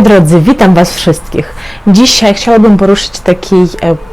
Drodzy, witam Was wszystkich. Dzisiaj chciałabym poruszyć taki e,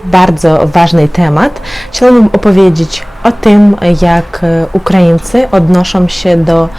bardzo ważny temat. Chciałabym opowiedzieć o tym, jak e, Ukraińcy odnoszą się do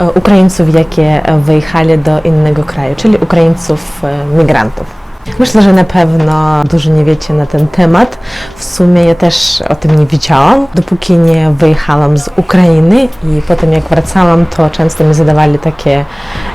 e, Ukraińców, jakie wyjechali do innego kraju, czyli Ukraińców migrantów. Myślę, że na pewno dużo nie wiecie na ten temat. W sumie ja też o tym nie wiedziałam, dopóki nie wyjechałam z Ukrainy i potem jak wracałam, to często mi zadawali takie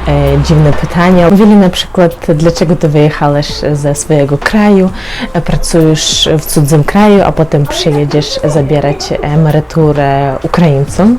e, dziwne pytania. Mówili na przykład, dlaczego ty wyjechałeś ze swojego kraju, e, pracujesz w cudzym kraju, a potem przyjedziesz zabierać emeryturę Ukraińcom.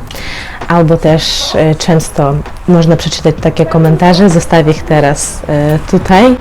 Albo też e, często można przeczytać takie komentarze, zostawię ich teraz e, tutaj.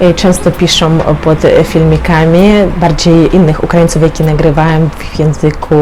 E, Często piszą pod filmikami bardziej innych Ukraińców, jakie nagrywałem w języku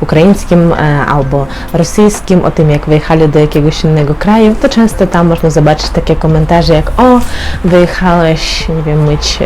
ukraińskim e, albo rosyjskim o tym, jak wyjechali do jakiegoś innego kraju, to często tam można zobaczyć takie komentarze jak o, wyjechałeś, nie wiem, myć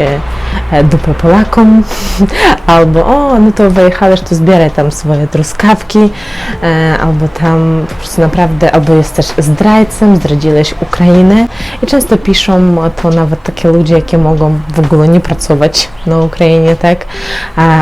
dupę Polakom, albo o, no to wyjechałeś, to zbieraj tam swoje truskawki, albo tam po prostu naprawdę, albo jesteś zdrajcą, zdradziłeś Ukrainę i często piszą to nawet takie ludzie, jakie mogą w ogóle nie pracować na Ukrainie, tak,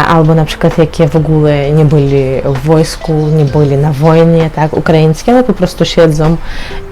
albo na przykład jakie w ogóle nie byli w wojsku, nie byli na wojnie, tak, ukraińskie, ale po prostu siedzą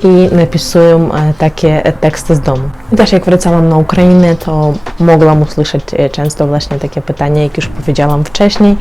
i napisują e, takie teksty z domu. I też jak wracałam na Ukrainę, to mogłam usłyszeć e, często właśnie takie pytania, jak już powiedziałam wcześniej,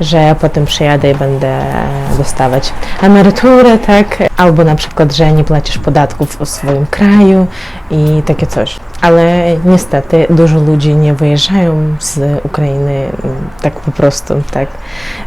że potem przyjadę i będę e, dostawać emeryturę, tak, albo na przykład, że nie płacisz podatków w swoim kraju i takie coś. Ale niestety dużo ludzi nie wyjeżdżają z Ukrainy mm, tak po prostu, tak,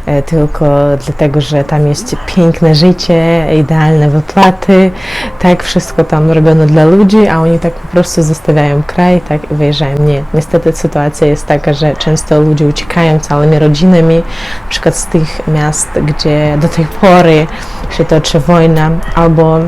e, tylko dlatego, że tam jest piękne życie, idealne wypłaty, tak, wszystko tam robione dla ludzi, a oni tak po prostu zostawiają kraj, tak, i wyjeżdżają. Nie, niestety sytuacja jest taka, że często ludzie uciekają całymi rodzinami, na przykład z tych miast, gdzie do tej pory się toczy wojna, albo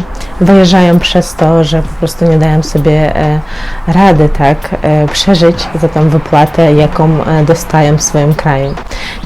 wyjeżdżają przez to, że po prostu nie dają sobie e, rady, tak, e, przeżyć za tą wypłatę, jaką e, dostają w swoim kraju.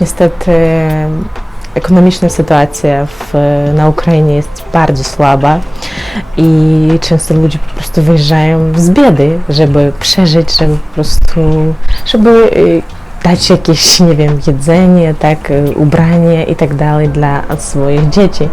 Niestety ekonomiczna sytuacja w, na Ukrainie jest bardzo słaba i często ludzie po prostu wyjeżdżają z biedy, żeby przeżyć, żeby po prostu, żeby dać jakieś, nie wiem, jedzenie, tak, y, ubranie i tak dalej dla swoich dzieci.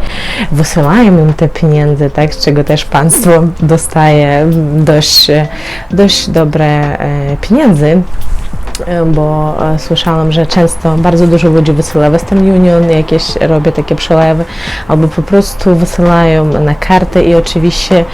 Wysyłają im te pieniądze, tak, z czego też państwo dostaje dość, e, dość dobre e, pieniądze. E, Bo e, słyszałam, że często bardzo dużo ludzi wysyła Western Union, jakieś robią takie przelewy, albo po prostu wysyłają na kartę i oczywiście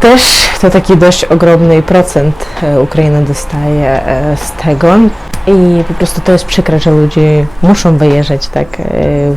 też to taki dość ogromny procent Ukraina dostaje z tego. I po prostu to jest przykre, że ludzie muszą wyjeżdżać tak e,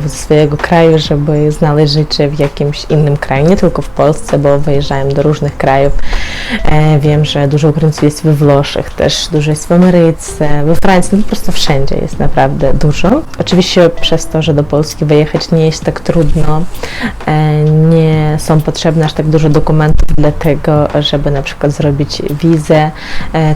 ze swojego kraju, żeby znaleźć życie w jakimś innym kraju, nie tylko w Polsce, bo wyjeżdżają do różnych krajów. E, Wiem, że dużo Ukraińców jest we Włoszech, też dużo jest w Ameryce, we Francji, no po prostu wszędzie jest naprawdę dużo. Oczywiście przez to, że do Polski wyjechać nie jest tak trudno, e, nie są potrzebne aż tak dużo dokumentów dla tego, żeby na przykład zrobić wizę,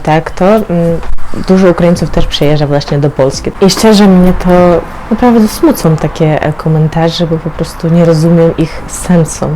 tak, to mm, dużo Ukraińców też przyjeżdża właśnie do Polski. I szczerze mnie to naprawdę smucą takie e, komentarze, bo po prostu nie rozumiem ich sensu.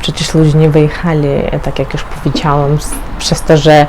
Przecież ludzie nie wyjechali, e, tak jak już powiedziałam, przez to, że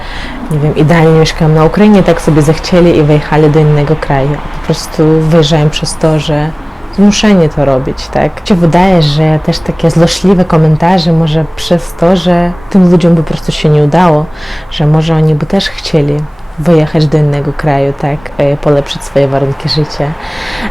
nie wiem, idealnie mieszkają na Ukrainie, tak sobie zechcieli i wyjechali do innego kraju. Po prostu wyjeżdżają przez to, że zmuszeni to robić, tak? Się wydaje, że też takie złośliwe komentarze może przez to, że tym ludziom po prostu się nie udało, że może oni by też chcieli wyjechać do innego kraju, tak, e, polepszyć swoje warunki życia,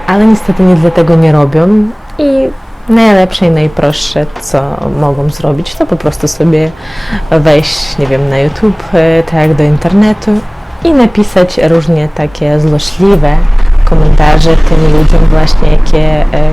ale niestety nie dlatego nie robią. I najlepsze i najprostsze, co mogą zrobić, to po prostu sobie wejść, nie wiem, na YouTube, e, tak, do internetu i napisać różnie takie złośliwe komentarze tym ludziom właśnie, jakie, e,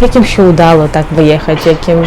jakim się udało tak wyjechać, jakim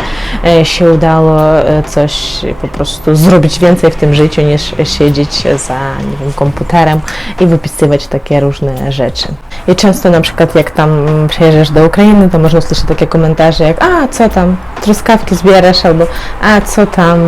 e, się udało e, coś po prostu zrobić więcej w tym życiu niż siedzieć za, nie wiem, komputerem i wypisywać takie różne rzeczy. I często na przykład jak tam przyjeżdżasz do Ukrainy, to można usłyszeć takie komentarze jak a co tam, truskawki zbierasz albo a co tam,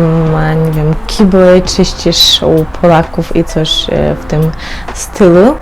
nie wiem, kible czyścisz u Polaków i coś w tym stylu.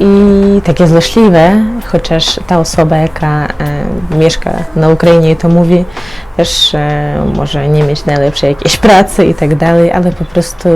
I takie złośliwe, chociaż ta osoba, jaka e, mieszka na Ukrainie i to mówi, też e, może nie mieć najlepszej jakiejś pracy i tak dalej, ale po prostu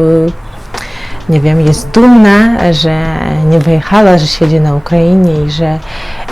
nie wiem, jest dumna, że nie wyjechała, że siedzi na Ukrainie i że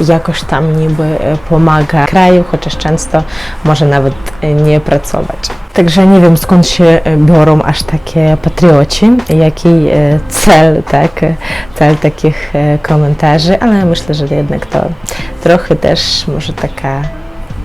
jakoś tam niby pomaga kraju, chociaż często może nawet nie pracować. Także nie wiem skąd się biorą aż takie patrioci, jaki e, cel, tak, cel takich e, komentarzy, ale myślę, że jednak to trochę też może taka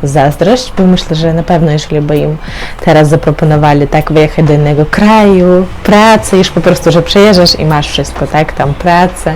zazdrość, bo myślę, że na pewno jeżeli by im teraz zaproponowali tak wyjechać do innego kraju, pracę, już po prostu, że przyjeżdżasz i masz wszystko, tak, tam pracę,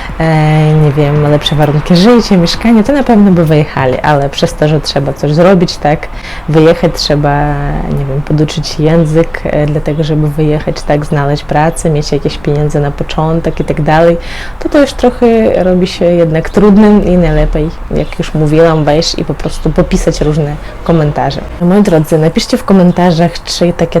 e, nie wiem, lepsze warunki życia, mieszkanie, to na pewno by wyjechali, ale przez to, że trzeba coś zrobić, tak, wyjechać trzeba, nie wiem, poduczyć język, e, dlatego, żeby wyjechać, tak, znaleźć pracę, mieć jakieś pieniądze na początek i tak dalej, to to już trochę robi się jednak trudnym i najlepiej, jak już mówiłam, wejść i po prostu popisać różne komentarze. Moi drodzy, napiszcie w komentarzach, czy takie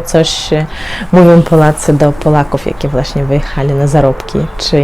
coś e, mówią Polacy do Polaków, jakie właśnie wyjechali na zarobki, czy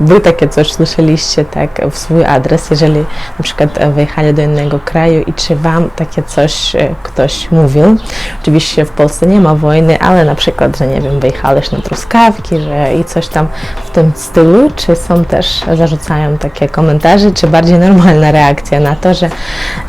Wy takie coś słyszeliście tak w swój adres, jeżeli na przykład e, wyjechali do innego kraju i czy Wam takie coś e, ktoś mówił? Oczywiście w Polsce nie ma wojny, ale na przykład, że nie wiem, wyjechałeś na truskawki, że i coś tam w tym stylu, czy są też, zarzucają takie komentarze, czy bardziej normalna reakcja na to, że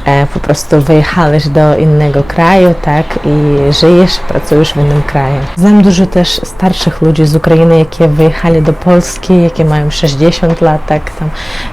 e, po prostu wyjechałeś do innego kraju, tak, i żyjesz, pracujesz w innym kraju. Znam dużo też starszych ludzi z Ukrainy, jakie wyjechali do Polski, jakie mają 60 lat, tak, tam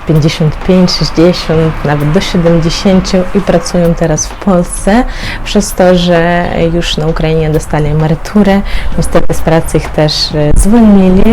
55, 60, nawet do 70 i pracują teraz w Polsce, przez to, że już na Ukrainie dostali emeryturę. Niestety z pracy ich też e, zwolnili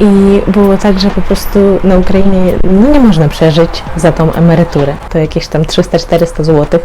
i było tak, że po prostu na Ukrainie no, nie można przeżyć za tą emeryturę. To jakieś tam 300-400 zł.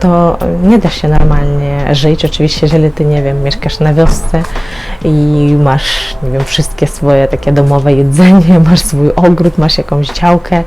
To nie da się normalnie żyć. Oczywiście, jeżeli ty, nie wiem, mieszkasz na wiosce i masz, nie wiem, wszystkie swoje takie domowe jedzenie, masz swój ogród, masz jakąś działkę,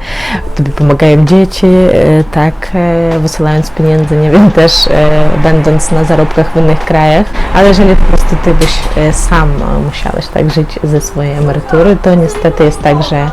tobie pomagają dzieci, e, tak, e, wysyłając pieniądze, nie wiem, też e, będąc na zarobkach w innych krajach, ale jeżeli po prostu ty byś e, sam e, musiałeś tak żyć ze swojej emerytury, to niestety jest tak, że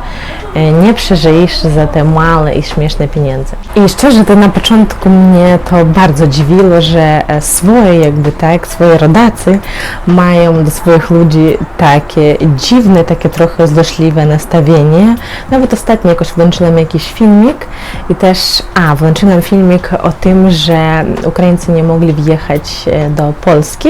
e, nie przeżyjesz za te małe i śmieszne pieniądze. I szczerze, to na początku mnie to bardzo dziwiło, że e, swoje jakby tak, swoje rodacy mają do swoich ludzi takie dziwne, takie trochę złośliwe nastawienie. Nawet ostatnio jakoś włączyłam jakiś filmik i też, a, włączyłam filmik o tym, że Ukraińcy nie mogli wjechać e, do Polski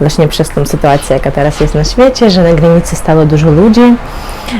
właśnie przez tą sytuację, jaka teraz jest na świecie, że na granicy stało dużo ludzi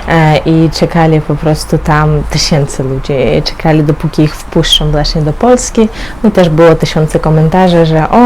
e, i czekali po prostu tam tysięcy ludzi, czekali dopóki ich wpuszczą właśnie do Polski. No też było tysiące komentarzy, że o,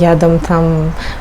jadą tam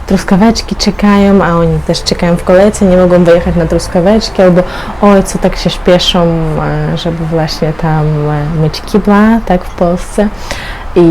truskaweczki czekają, a oni też czekają w kolejce, nie mogą wyjechać na truskaweczki, albo oj, co tak się śpieszą, e, żeby właśnie tam e, myć kibla, tak w Polsce. I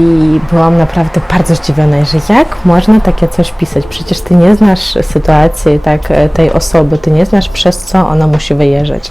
byłam naprawdę bardzo zdziwiona, że jak można takie coś pisać? Przecież ty nie znasz sytuacji tak, e, tej osoby, ty nie znasz przez co ona musi wyjeżdżać.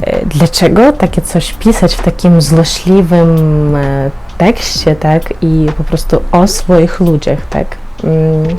E, Dlaczego takie coś pisać w takim złośliwym e, tekście, tak, i po prostu o swoich ludziach, tak? Mm,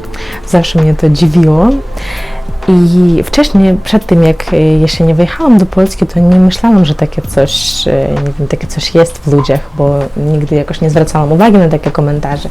Zawsze mnie to dziwiło. I wcześniej, przed tym jak e, jeszcze nie wyjechałam do Polski, to nie myślałam, że takie coś, e, nie wiem, takie coś jest w ludziach, bo nigdy jakoś nie zwracałam uwagi na takie komentarze.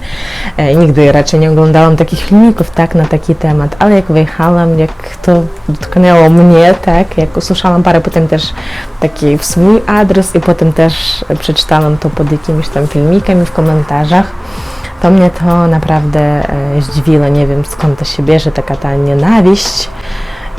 E, Nigdy raczej nie oglądałam takich filmików, tak, na taki temat, ale jak wyjechałam, jak to dotknęło mnie, tak, jak usłyszałam parę potem też taki w swój adres i potem też przeczytałam to pod jakimiś tam filmikami w komentarzach, to mnie to naprawdę e, zdziwiło. Nie wiem skąd to się bierze, taka ta nienawiść.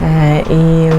E, I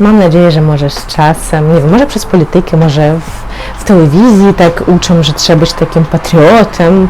mam nadzieję, że może z czasem, nie wiem, może przez politykę, może w, w telewizji tak uczą, że trzeba być takim patriotem,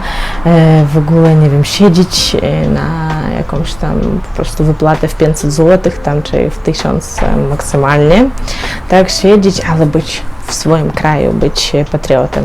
w ogóle, nie wiem, siedzieć e, na jakąś tam po prostu wypłatę w 500 zł, tam czy w 1000 e, maksymalnie. Tak, siedzieć, ale być w swoim kraju, być patriotem.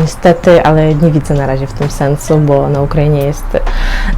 Niestety, ale nie widzę na razie w tym sensu, bo na Ukrainie jest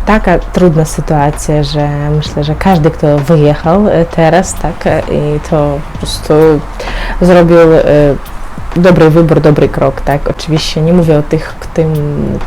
taka trudna sytuacja, że myślę, że każdy, kto wyjechał e, teraz, tak, e, i to po prostu zrobił e, dobry wybór, dobry krok, tak? Oczywiście nie mówię o tych, tym,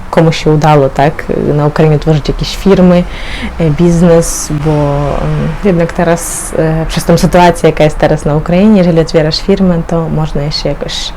komu się udało, tak? Na Ukrainie tworzyć jakieś firmy, e, biznes, bo em, jednak teraz e, przez tą sytuację, jaka jest teraz na Ukrainie, jeżeli otwierasz firmę, to można jeszcze jakoś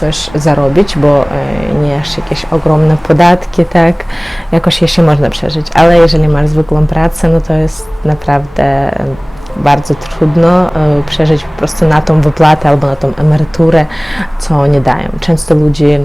coś zarobić, bo e, nie aż jakieś ogromne podatki, tak? Jakoś jeszcze można przeżyć, ale jeżeli masz zwykłą pracę, no to jest naprawdę bardzo trudno e, przeżyć po prostu na tą wypłatę albo na tą emeryturę, co oni dają. Często ludzie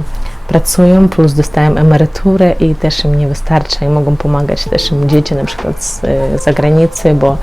pracują, plus dostają emeryturę i też im nie wystarcza i mogą pomagać też im dzieci na przykład z e, zagranicy, bo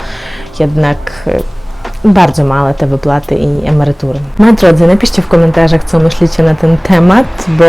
jednak e, bardzo małe te wypłaty i emerytury. Moi drodzy, napiszcie w komentarzach, co myślicie na ten temat, bo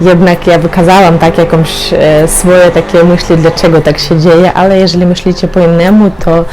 jednak ja wykazałam tak jakąś e, swoje takie myśli, dlaczego tak się dzieje, ale jeżeli myślicie po innemu, to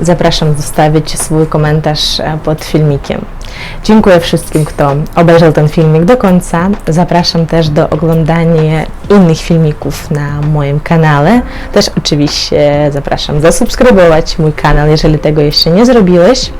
zapraszam zostawić swój komentarz e, pod filmikiem. Dziękuję wszystkim, kto obejrzał ten filmik do końca. Zapraszam też do oglądania innych filmików na moim kanale. Też oczywiście zapraszam zasubskrybować mój kanał, jeżeli tego jeszcze nie zrobiłeś.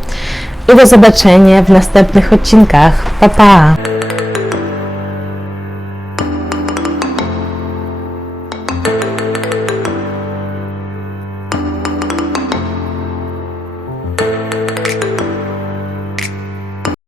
I do zobaczenia w następnych odcinkach. Pa pa!